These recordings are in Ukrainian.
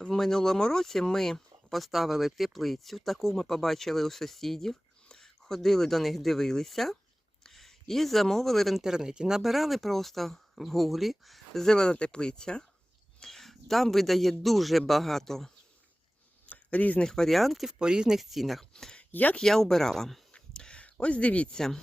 В минулому році ми поставили теплицю, таку ми побачили у сусідів, ходили до них, дивилися і замовили в інтернеті. Набирали просто в гуглі зелена теплиця. Там видає дуже багато різних варіантів по різних цінах. Як я обирала? Ось дивіться.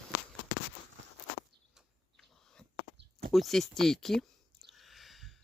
У ці стійки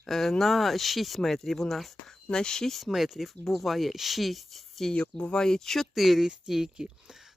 е, на 6 метрів у нас. На 6 метрів буває 6 стійок, буває 4 стійки.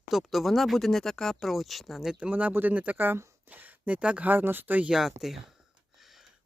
Тобто вона буде не така прочна, не, вона буде не така, не так гарно стояти.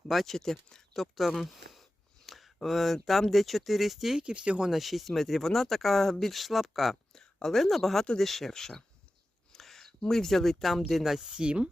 Бачите? Тобто е, там, де 4 стійки, всього на 6 метрів, вона така більш слабка, але набагато дешевша. Ми взяли там, де на 7.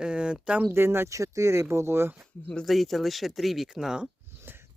Е, Там, де на 4 було, здається, лише 3 вікна.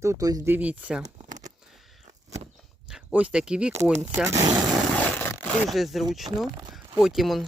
Тут ось дивіться, ось такі віконця. Дуже зручно. Потім он,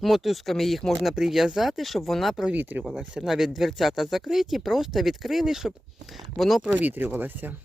мотузками їх можна прив'язати, щоб вона провітрювалася. Навіть дверцята закриті, просто відкрили, щоб воно провітрювалося.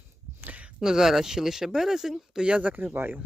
Ну, зараз ще лише березень, то я закриваю.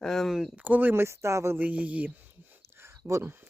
Ем, коли ми ставили її,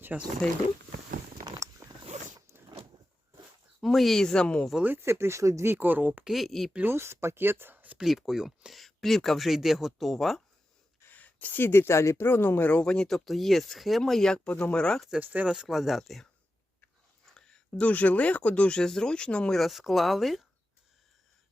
зараз все йду. Ми її замовили. Це прийшли дві коробки і плюс пакет з плівкою. Плівка вже йде готова. Всі деталі пронумеровані, тобто є схема, як по номерах це все розкладати. Дуже легко, дуже зручно. Ми розклали.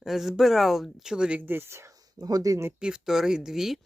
Збирав чоловік десь години півтори-дві.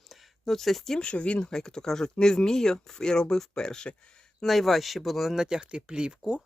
Ну, це з тим, що він, як то кажуть, не вміє і робив вперше. Найважче було натягти плівку.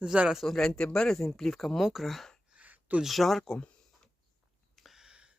Зараз гляньте березень, плівка мокра, тут жарко.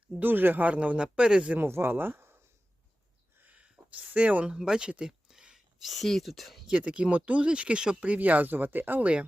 Дуже гарно вона перезимувала. Все, он, бачите, всі тут є такі мотузочки, щоб прив'язувати. Але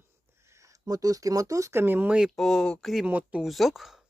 мотузки мотузками ми, окрім мотузок,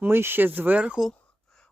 ми ще зверху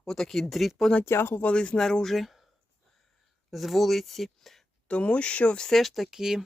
отакий дріт понатягували знаружи, з вулиці. Тому що все ж таки,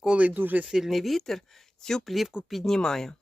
коли дуже сильний вітер, цю плівку піднімає.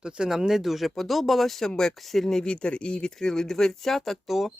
То це нам не дуже подобалося, бо як сильний вітер і відкрили дверцята, то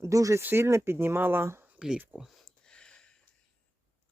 дуже сильно піднімала плівку.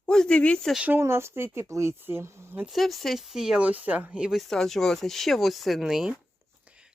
Ось дивіться, що у нас в цій теплиці. Це все сіялося і висаджувалося ще восени.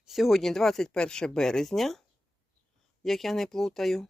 Сьогодні 21 березня, як я не плутаю.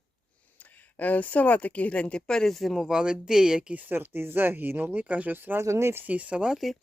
Е, Салатики, гляньте, перезимували, деякі сорти загинули. Кажу сразу, не всі салати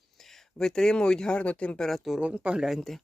витримують гарну температуру. Погляньте.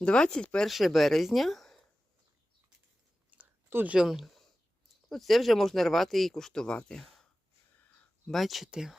21 березня. Тут же ну, це вже можна рвати і куштувати. Бачите?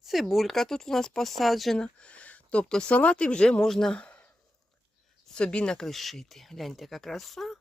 Цибулька тут у нас посаджена. Тобто салати вже можна собі накришити. Гляньте, яка краса.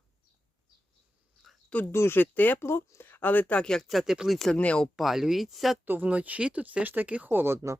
Тут дуже тепло, але так як ця теплиця не опалюється, то вночі тут все ж таки холодно.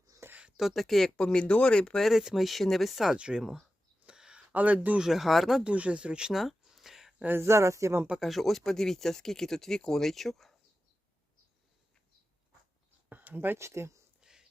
То таке, як помідори, перець ми ще не висаджуємо. Але дуже гарна, дуже зручна. Е, Зараз я вам покажу. Ось подивіться, скільки тут віконечок. Бачите?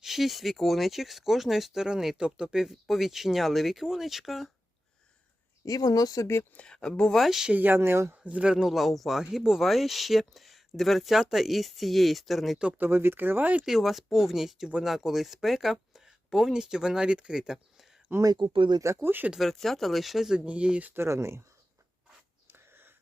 Шість віконечок з кожної сторони. Тобто повідчиняли віконечка. І воно собі. Буває ще, я не звернула уваги, буває ще дверцята із цієї сторони. Тобто ви відкриваєте і у вас повністю вона, коли спека, повністю вона відкрита. Ми купили таку, що дверцята лише з однієї сторони.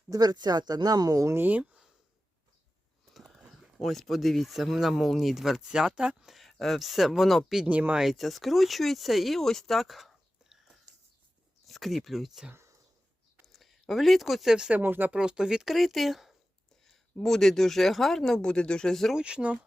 Дверцята на молнії. Ось подивіться, на молнії дверцята. Е, Все, воно піднімається, скручується і ось так скріплюється. Влітку це все можна просто відкрити. Буде дуже гарно, буде дуже зручно.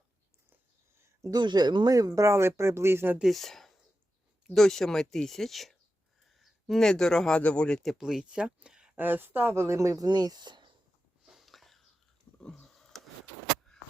Дуже... Ми брали приблизно десь до 7 тисяч. Недорога доволі теплиця. Е, Ставили ми вниз.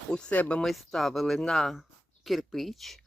У себе ми ставили на кирпич.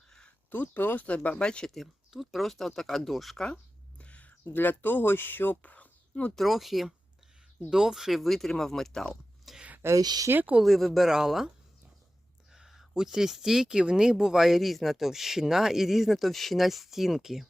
Тут просто, бачите, тут просто така дошка для того, щоб ну, трохи довше витримав метал. Е, Ще коли вибирала, у ці стійки в них буває різна товщина і різна товщина стінки.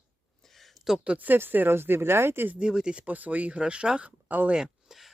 Тобто це все роздивляєтесь, дивитесь по своїх грошах, але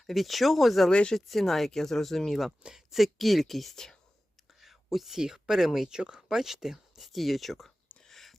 від чого залежить ціна, як я зрозуміла? Це кількість оцих перемичок, бачите, стійочок.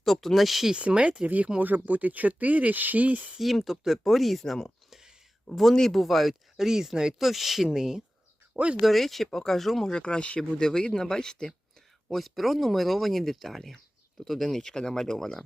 Тобто на 6 метрів їх може бути 4, 6, 7, тобто по-різному. Вони бувають різної товщини. Ось, до речі, покажу, може краще буде видно, бачите? Ось пронумеровані деталі. Тут одиничка намальована.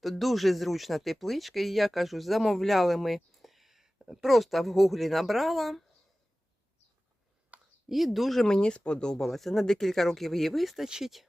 Тут дуже зручна тепличка, і я кажу, замовляли ми просто в гуглі набрала. І дуже мені сподобалося. На декілька років її вистачить,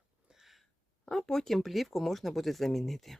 а потім плівку можна буде замінити.